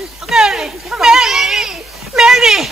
Mary! Mary! Mary!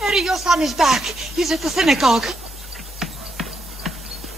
Mary, your son is back. He's at the synagogue.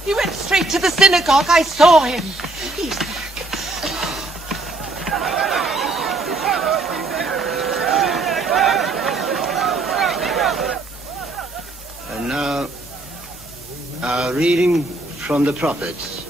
He went straight to the synagogue. I saw him. He's back. And now, our reading from the prophets.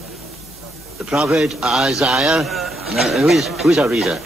The prophet Isaiah. Now, who is who is our reader?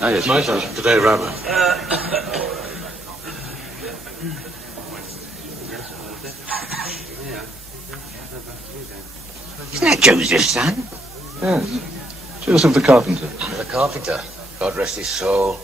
Ah, yes. Myself, today, Rabbi. Isn't that Joseph's son? Yes. Joseph the carpenter. The carpenter. God rest his soul.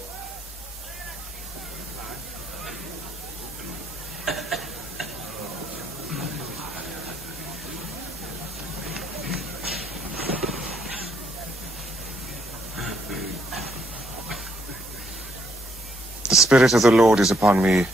The Spirit of the Lord is upon me,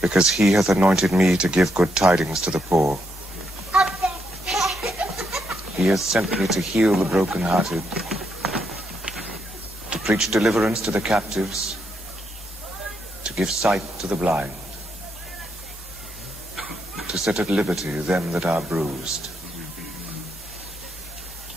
because he hath anointed me to give good tidings to the poor. He hath sent me to heal the brokenhearted, to preach deliverance to the captives, to give sight to the blind, to set at liberty them that are bruised,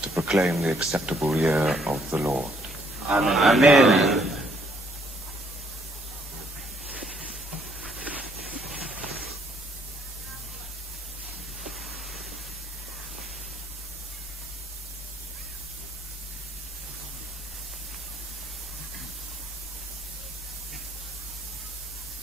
to proclaim the acceptable year of the Lord. Amen.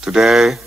Today,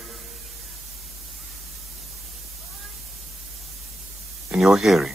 in your hearing,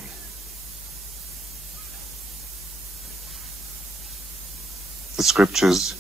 the scriptures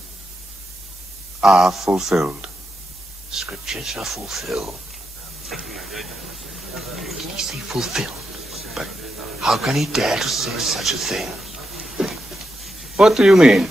are fulfilled. Scriptures are fulfilled. Did he say fulfilled? But how can he dare to say such a thing? What do you mean?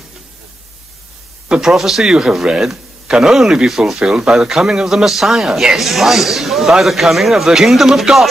The prophecy you have read can only be fulfilled by the coming of the Messiah. Yes, right. By the coming of the kingdom of God.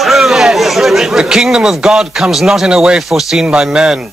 The kingdom of God comes not in a way foreseen by men.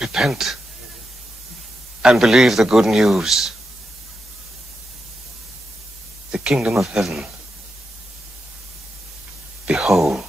Repent and believe the good news. The kingdom of heaven, behold,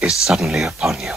is suddenly upon you.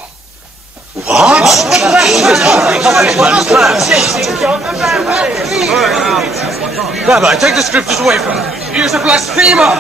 Rabbi, take the scriptures away from him. He is a blasphemer.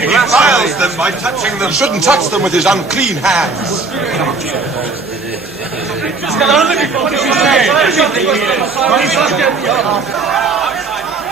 He defiles them by touching them. Shouldn't touch them with his unclean hands.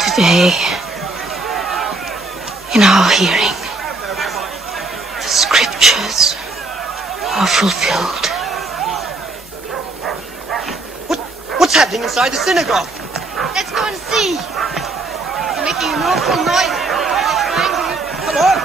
Today, in our hearing, the scriptures are fulfilled. Happening inside the synagogue? Let's go and see. They're making an awful noise. Come on.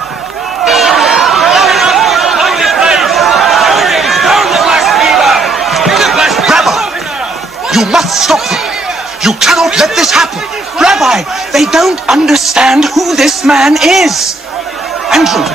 Rabbi, you must stop them. You cannot let this happen. Rabbi, they don't understand who this man is. Andrew,